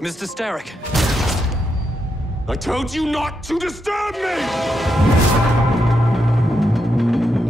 Mr. Starrick. I told you not to disturb me!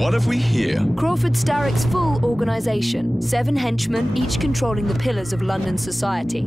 What have we here? Crawford Starrick's full organisation, seven henchmen, each controlling the pillars of London society.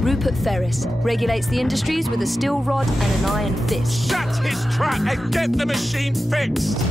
Rupert Ferris regulates the industries with a steel rod and an iron fist. Shut his trap and get the machine fixed!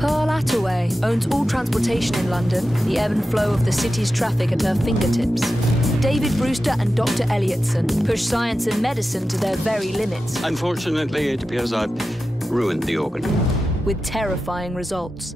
Pearl Attaway owns all transportation in London, the ebb and flow of the city's traffic at her fingertips. David Brewster and Dr. Elliotson push science and medicine to their very limits. Unfortunately, it appears I've ruined the organ. With terrifying results.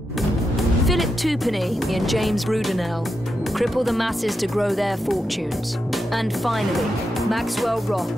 Philip Twopenny and James Brudenell cripple the masses to grow their fortunes. And finally, Maxwell Roth,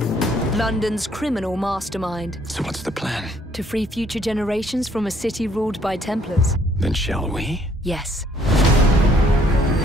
London's criminal mastermind. So what's the plan? To free future generations from a city ruled by Templars. Then shall we? Yes.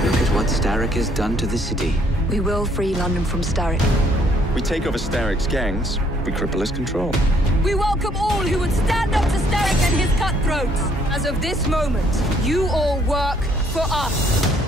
Look at what Starrick has done to the city. We will free London from Starrick. We take over Starrick's gangs, we cripple his control. We welcome all who would stand up to Starrick and his cutthroats. As of this moment, you all work for us.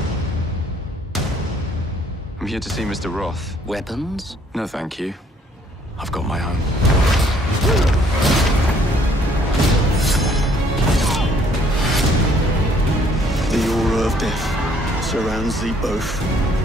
I'm here to see Mr. Roth. Weapons? No, thank you. I've got my own. The aura of death surrounds thee both.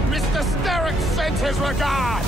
Mr. Starrick sends his regard!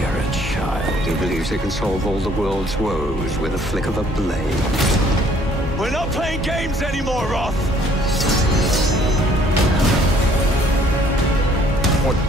You're a child who believes he can solve all the world's woes with a flick of a blade. We're not playing games anymore, Roth!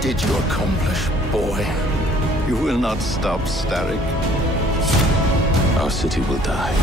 Did you accomplish, boy? You will not stop, Starrick. Our city will die.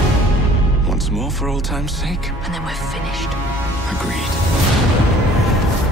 Once more for old time's sake? And then we're finished. Agreed.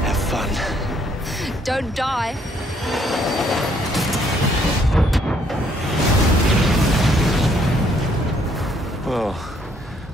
Have fun. Don't die. Well,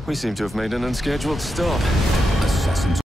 we seem to have made an unscheduled stop. Assassins